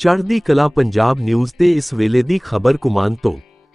ਚੜ੍ਹਦੀ ਕਲਾ ਪੰਜਾਬ ਨਿਊਜ਼ ਤੇ ਇਸ ਵੇਲੇ ਦੀ ਖਬਰ ਕੁਮਾਨ ਤੋਂ।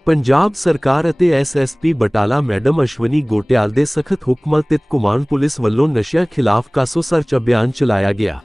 ਪੰਜਾਬ ਸਰਕਾਰ ਅਤੇ ਐਸਐਸਪੀ ਬਟਾਲਾ ਮੈਡਮ ਅਸ਼ਵਨੀ ਗੋਟਿਆਲ ਦੇ ਸਖਤ ਹੁਕਮਾਂ ਤੇ ਕੁਮਾਨ ਪੁਲਿਸ ਵੱਲੋਂ ਨਸ਼ਿਆਂ ਖਿਲਾਫ ਕਾਸੋ ਸਰਚ ਅਭਿਆਨ ਚਲਾਇਆ ਗਿਆ।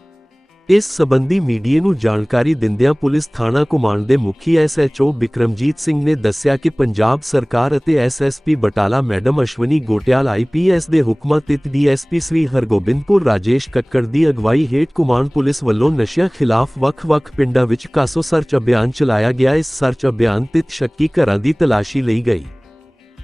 ਇਸ ਸਬੰਧੀ ਮੀਡੀਆ ਨੂੰ ਜਾਣਕਾਰੀ ਦਿੰਦਿਆਂ ਪੁਲਿਸ ਥਾਣਾ ਕੁਮਾਨ ਦੇ ਮੁਖੀ ਐਸਐਚਓ ਬਿਕਰਮਜੀਤ ਸਿੰਘ ਨੇ ਦੱਸਿਆ ਕਿ ਪੰਜਾਬ ਸਰਕਾਰ ਅਤੇ SSP Batala madam Ashwani Gotyal IPS ਦੇ ਹੁਕਮਾਂ ਤਹਿਤ ਡੀਐਸਪੀ ਸ੍ਰੀ ਹਰਗੋਬਿੰਦਪੁਰ ਰਾਜੇਸ਼ ਕੱਕੜ ਦੀ ਅਗਵਾਈ ਹੇਠ ਕੁਮਾਨ ਪੁਲਿਸ ਵੱਲੋਂ ਨਸ਼ਿਆਂ ਖਿਲਾਫ ਵੱਖ-ਵੱਖ ਪਿੰਡਾਂ ਵਿੱਚ ਕਾਸੋ ਸਰਚ ਅਭਿਆਨ ਚਲਾਇਆ ਗਿਆ। ਇਸ ਸਰਚ ਅਭਿਆਨ ਤਿਤ ਸ਼ੱਕੀ ਘਰਾਂ ਦੀ ਤਲਾਸ਼ੀ ਲਈ ਗਈ।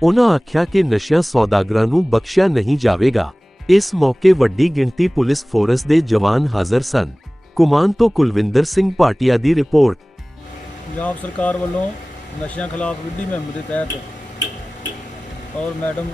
ਉਨ੍ਹਾਂ ਆਖਿਆ ਕਿ ਨਸ਼ਿਆਂ ਸੌਦਾਗਰਾਂ ਨੂੰ ਬਖਸ਼ਿਆ ਨਹੀਂ ਜਾਵੇਗਾ। ਇਸ ਮੌਕੇ ਵੱਡੀ ਗਿਣਤੀ ਪੁਲਿਸ ਫੋਰਸ ਦੇ ਜਵਾਨ ਹਾਜ਼ਰ ਸਨ। ਕੁਮਾਨ ਤੋਂ ਕੁਲਵਿੰਦਰ ਸਿੰਘ ਭਾਟੀਆ ਦੀ ਰਿਪੋਰਟ। ਪੰਜਾਬ ਸਰਕਾਰ ਵੱਲੋਂ ਨਸ਼ਿਆਂ ਖਿਲਾਫ ਵਿੱਢੀ ਮੁਹਿੰਮ ਦੇ ਤਹਿਤ ਔਰ ਮੈਡਮ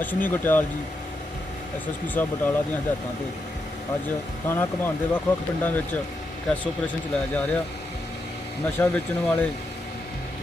ਅਸ਼ਵਨੀ ਗਟਿਆਲ ਜੀ ਐਸਐਸਪੀ ਸਾਹਿਬ ਬਟਾਲਾ ਦੀਆਂ ਹਦਾਇਤਾਂ ਤੇ ਅੱਜ ਥਾਣਾ ਘਮਾਣ ਦੇ ਵੱਖ-ਵੱਖ ਪਿੰਡਾਂ ਵਿੱਚ ਕੈਸ ਆਪਰੇਸ਼ਨ ਚਲਾਇਆ ਜਾ ਰਿਹਾ। ਨਸ਼ਾ ਵੇਚਣ ਵਾਲੇ,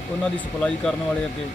ਉਹਨਾਂ ਦੀ ਸਪਲਾਈ ਕਰਨ ਵਾਲੇ ਅੱਗੇ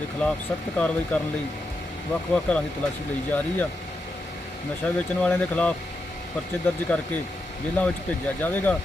ਦੇ ਖਿਲਾਫ ਸਖਤ ਕਾਰਵਾਈ ਕਰਨ ਲਈ ਵੱਖ-ਵੱਖ ਘਰਾਂ ਦੀ ਤਲਾਸ਼ੀ ਲਈ ਜਾ ਰਹੀ ਆ। ਨਸ਼ਾ ਵੇਚਣ ਵਾਲਿਆਂ ਦੇ ਖਿਲਾਫ ਪਰਚੇ ਦਰਜ ਕਰਕੇ ਜੇਲ੍ਹਾਂ ਵਿੱਚ ਭੇਜਿਆ ਜਾਵੇਗਾ।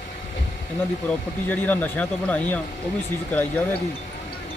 ਇਹਨਾਂ ਦੀ ਪ੍ਰਾਪਰਟੀ ਜਿਹੜੀ ਇਹਨਾਂ ਨਸ਼ਿਆਂ ਤੋਂ ਬਣਾਈ ਆ, ਉਹ ਵੀ ਸੀਜ਼ ਕਰਾਈ ਜਾਵੇਗੀ।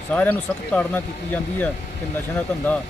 ਸਾਰਿਆਂ ਨੂੰ ਸਖਤ ਤਾੜਨਾ ਕੀਤੀ ਜਾਂਦੀ ਹੈ ਕਿ ਨਸ਼ਿਆਂ ਦਾ ਧੰਦਾ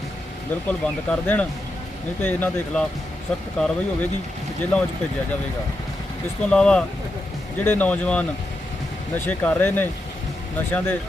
ਬਿਲਕੁਲ ਬੰਦ ਕਰ ਦੇਣ, ਨਹੀਂ ਤੇ ਇਹਨਾਂ ਦੇ ਖਿਲਾਫ ਸਖਤ ਕਾਰਵਾਈ ਹੋਵੇਗੀ ਤੇ ਜੇਲ੍ਹਾਂ ਵਿੱਚ ਭੇਜਿਆ ਜਾਵੇਗਾ। ਇਸ ਤੋਂ ਇਲਾਵਾ ਜਿਹੜੇ ਨੌਜਵਾਨ ਨਸ਼ੇ ਕਰ ਰਹੇ ਨੇ, ਨਸ਼ਿਆਂ ਦੇ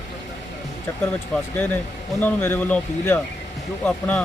ਚੱਕਰ ਵਿੱਚ ਫਸ ਗਏ ਨੇ, ਉਹਨਾਂ ਨੂੰ ਮੇਰੇ ਵੱਲੋਂ ਅਪੀਲ ਆ ਕਿ ਉਹ ਆਪਣਾ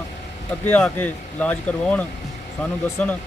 ਅੱਗੇ ਆ ਕੇ ਇਲਾਜ ਕਰਵਾਉਣ, ਸਾਨੂੰ ਦੱਸਣ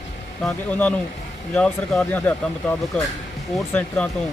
ਤਾਂ ਕਿ ਉਹਨਾਂ ਨੂੰ ਪੰਜਾਬ ਸਰਕਾਰ ਦੀਆਂ ਹਦਾਇਤਾਂ ਮੁਤਾਬਕ ਕੋਰਟ ਸੈਂਟਰਾਂ ਤੋਂ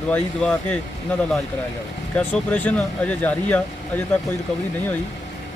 ਦਵਾਈ ਦਵਾ ਕੇ ਇਹਨਾਂ ਦਾ ਇਲਾਜ ਕਰਾਇਆ ਜਾਵੇ। ਕੈਸ ਆਪਰੇਸ਼ਨ ਅਜੇ ਜਾਰੀ ਆ, ਅਜੇ ਤੱਕ ਕੋਈ ਰਿਕਵਰੀ ਨਹੀਂ ਹੋਈ।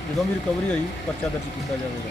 ਜਦੋਂ ਵੀ ਰਿਕਵਰੀ ਹੋਈ, ਪਰਚਾ ਦਰਜ ਕੀਤਾ ਜਾਵੇਗਾ।